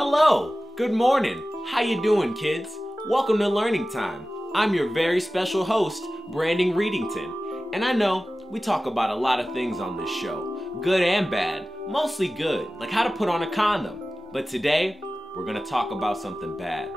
Hello, good morning. How you doing, kids? Welcome to Learning Time. I'm your very special host, Brandon Readington. And I know we talk about a lot of things on this show, good and bad, mostly good, like how to put on a condom. But today, we're gonna talk about something bad.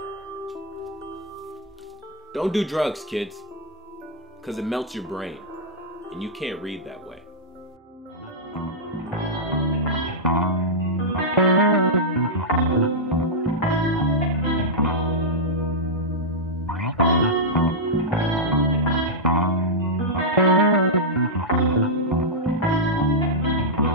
Don't do drugs, kids, because it melts your brain, and you can't read that way.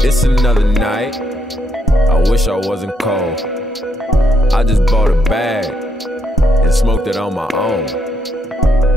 It's another night. I wish I wasn't cold. I just bought a bag and smoked it on my own.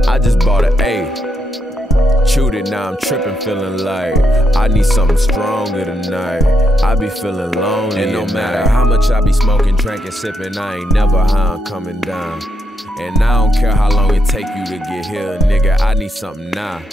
I just bought an A. Chewed it, now I'm tripping, feeling like I need something stronger tonight. I be feeling lonely. And no matter how much I be smoking, drinking, sipping, I ain't never high, I'm coming down. And I don't care how long it take you to get here, nigga. I need something now.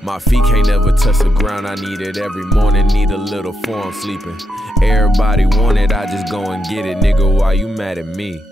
My feet can't ever touch the ground. I need it every morning. Need a little form sleeping. Everybody want it. I just go and get it, nigga. Why you mad at me?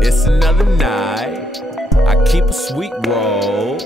It's another night. I keep a sweet roll.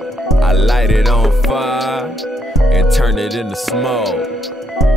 I light it on fire and turn it into smoke.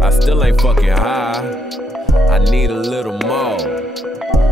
I still ain't fucking high. I need a little more.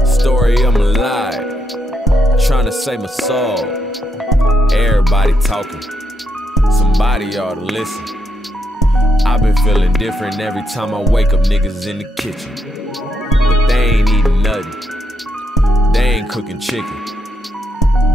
Story of my life. Trying to save my soul. Everybody talking. Somebody ought to listen. I've been feeling different every time I wake up, niggas in the kitchen. But they ain't eating nothing. They ain't cooking chicken.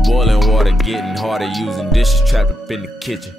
Boiling water getting harder, using dishes trapped up in the kitchen.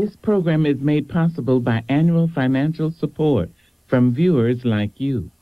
This program is made possible by annual financial support from viewers like you.